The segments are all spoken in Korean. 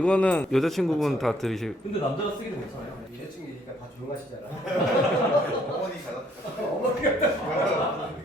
이거는 여자친구분 다 들으실 근데 남자가 쓰기도 괜찮아요. 여자친구니까 다 조용하시잖아. 어머니가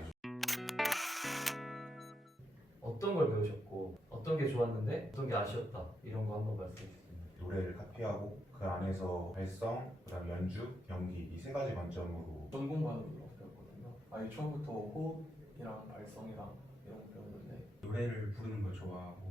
어떤 걸 배우셨고 어떤 게 좋았는데 어떤 게 아쉬웠다 이런 거 한번 말씀해 주세요. 노래를 카피하고 그 안에서 발성, 그다음 연주, 연기 이 세 가지 관점으로 전공반으로 배웠거든요. 아예 처음부터 호흡이랑 발성이랑 이런 거 배웠는데 노래를 부르는 걸 좋아하고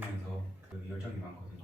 부르면서 그 열정이 많거든요.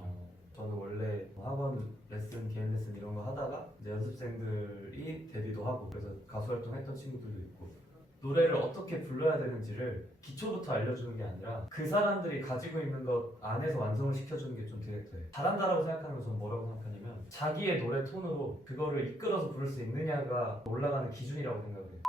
저는 원래 학원 레슨, 개인 레슨 이런 거 하다가 이제 연습생들이 데뷔도 하고 그래서 가수 활동했던 친구들도 있고 노래를 어떻게 불러야 되는지를 기초부터 알려주는 게 아니라 그 사람들이 가지고 있는 것 안에서 완성을 시켜주는 게 좀 되게 돼. 잘한다라고 생각하는 건 뭐라고 생각하냐면 자기의 노래 톤으로 그거를 이끌어서 부를 수 있느냐가 올라가는 기준이라고 생각을 해요.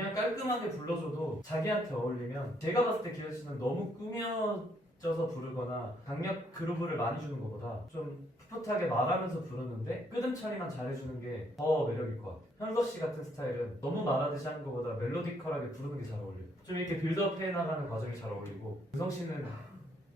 그냥 깔끔하게 불러줘도 자기한테 어울리면 제가 봤을 때 기현 씨는 너무 꾸며져서 부르거나 강력 그루브를 많이 주는 것보다 좀 풋풋하게 말하면서 부르는데 끄듬 처리만 잘해주는 게 더 매력일 것 같아요. 현석 씨 같은 스타일은 너무 말하듯이 하는 것보다 멜로디컬하게 부르는 게 잘 어울려요. 좀 이렇게 빌드업 해 나가는 과정이 잘 어울리고 은성 씨는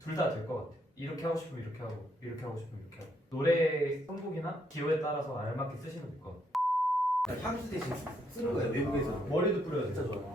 둘 다 될 것 같아요. 이렇게 하고 싶으면 이렇게 하고 이렇게 하고 싶으면 이렇게 하고 노래 선곡이나 기호에 따라서 알맞게 쓰시면 될 것 같아요. 향수 대신 쓰는 거예요 외국에서. 머리도 뿌려야 진짜 좋아요.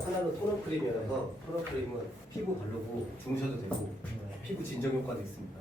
하나는 토너 크림이라서 토너 크림은 피부 바르고 주무셔도 되고 피부 진정 효과도 있습니다.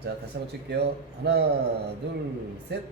자 다시 한번 칠게요. 하나 둘 셋.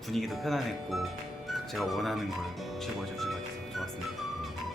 분위기도 편안했고 제가 원하는 걸 집어주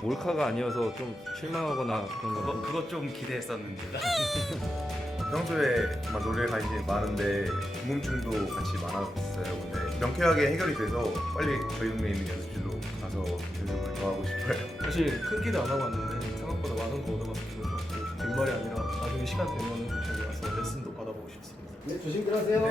몰카가 아니어서 좀 실망하거나 그런 그거 거 그거 좀 기대했었는데. 평소에 정말 노래에 관심이 많은데 궁금증도 같이 많았어요. 근데 명쾌하게 해결이 돼서 빨리 저희 동네에 있는 연습실로 가서 연습을 더 하고 싶어요. 사실 큰 기대 안 하고 왔는데 생각보다 많은 거 얻어가서 기분 좋고 뒷말이 아니라 나중에 시간 되면 저기 와서 레슨도 받아보고 싶습니다. 네 조심 들어가세요.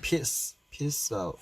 피스 피스 아웃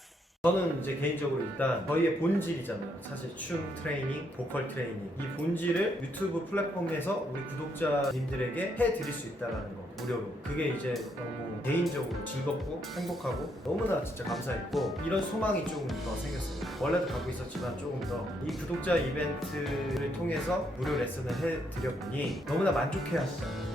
저는 이제 개인적으로 일단 저희의 본질이잖아요. 사실 춤 트레이닝, 보컬 트레이닝 이 본질을 유튜브 플랫폼에서 우리 구독자님들에게 해드릴 수 있다는 거 무료로 그게 이제 너무 개인적으로 즐겁고 행복하고 너무나 진짜 감사했고 이런 소망이 조금 더 생겼어요. 원래도 갖고 있었지만 조금 더 이 구독자 이벤트를 통해서 무료 레슨을 해드려보니 너무나 만족해 하시잖아요.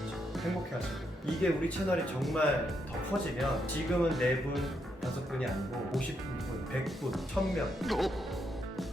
행복해 하시고 이게 우리 채널이 정말 더 커지면 지금은 4분, 5분이 아니고 50분, 100분, 1000명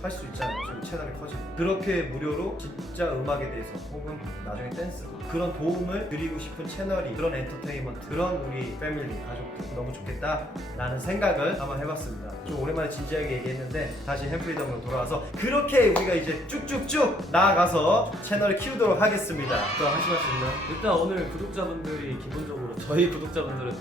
할 수 있잖아요. 좀 채널이 커지면 그렇게 무료로 진짜 음악에 대해서 혹은 나중에 댄스 그런 도움을 드리고 싶은 채널이 그런 엔터테인먼트 그런 우리 패밀리 가족들 너무 좋겠다라는 생각을 한번 해봤습니다. 좀 오랜만에 진지하게 얘기했는데 다시 햄프리덤으로 돌아와서 그렇게 우리가 이제 쭉쭉쭉 나아가서 채널을 키우도록 하겠습니다. 또 하실 말씀 있나요? 일단 오늘 구독자분들이 기본적으로 저희 구독자분들은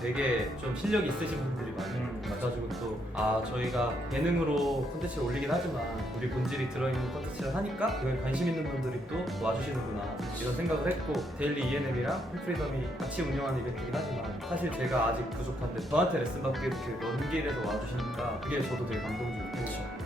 되게 좀 실력이 있으신 분들이 많아요. 음, 가지고 또 아 저희가 예능으로 콘텐츠를 올리긴 하지만 우리 본질이 들어있는 콘텐츠를 하니까 이걸 관심 있는 분들이 또 와주시는구나 이런 생각을 했고 데일리 ENM이랑 풀프리덤이 같이 운영하는 이벤트긴 하지만 사실 제가 아직 부족한데 저한테 레슨 받게 이렇게 먼 길에서 와주시니까 그게 저도 되게 감동적이고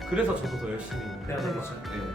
그래서 저도 더 열심히 해야 되겠죠. 거죠.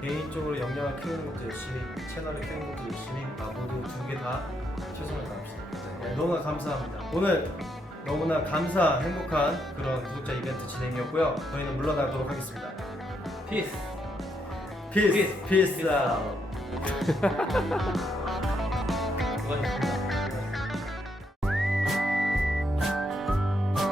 네. 개인적으로 역량을 키우는 것도 열심히 채널을 키우는 것도 열심히 아, 모두 두 개 다 최선을 다합시다 네, 너무나 감사합니다 오늘 너무나 감사 행복한 그런 구독자 이벤트 진행이었고요. 저희는 물러나도록 하겠습니다. 피스 피스 피스 아웃 수고하셨습니다.